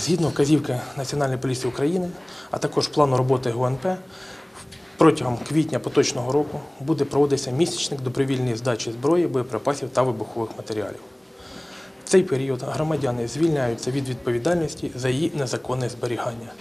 Згідно вказівки Національної поліції України, а також плану роботи ГУНП, протягом квітня поточного року буде проводитися місячник добровільної здачі зброї, боєприпасів та вибухових матеріалів. В цей період громадяни звільняються від відповідальності за її незаконне зберігання.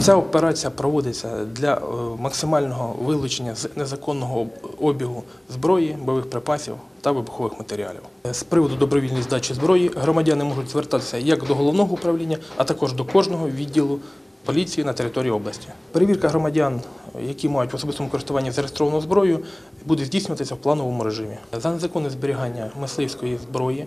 Ця операція проводиться для е, максимального вилучення з незаконного обігу зброї, бойових припасів та вибухових матеріалів. З приводу добровільної здачі зброї громадяни можуть звертатися як до головного управління, а також до кожного відділу поліції на території області. Перевірка громадян, які мають в особистому користуванні зареєстровану зброю, буде здійснюватися в плановому режимі. За незаконне зберігання мисливської зброї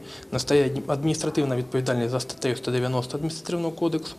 настає адміністративна відповідальність за статтею 190 адміністративного кодексу.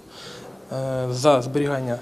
Е, За зберігання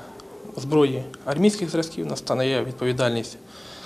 зброї армійських зразків настане відповідальність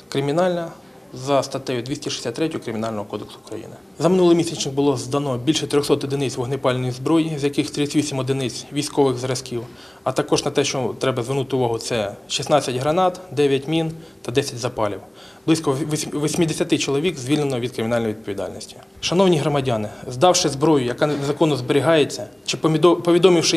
кримінальна за статтею 263 Кримінального кодексу України. За минулий місячник було здано більше 300 одиниць вогнепальної зброї, з яких 38 одиниць військових зразків. А також на те, що треба звернути увагу, це 16 гранат, 9 мін та 10 запалів. Близько 80 чоловік звільнено від кримінальної відповідальності. Шановні громадяни, здавши зброю, яка незаконно зберігається, чи повідомивши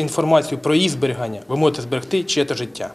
інформацію про її зберігання, ви можете зберегти чиє-то життя.